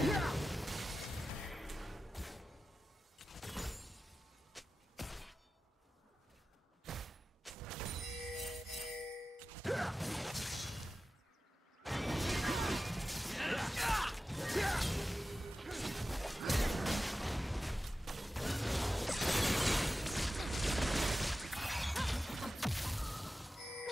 Yeah.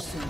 Awesome.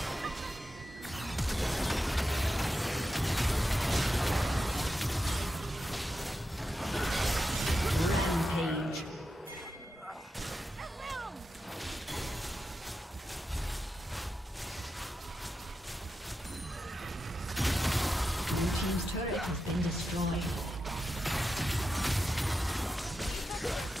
Thank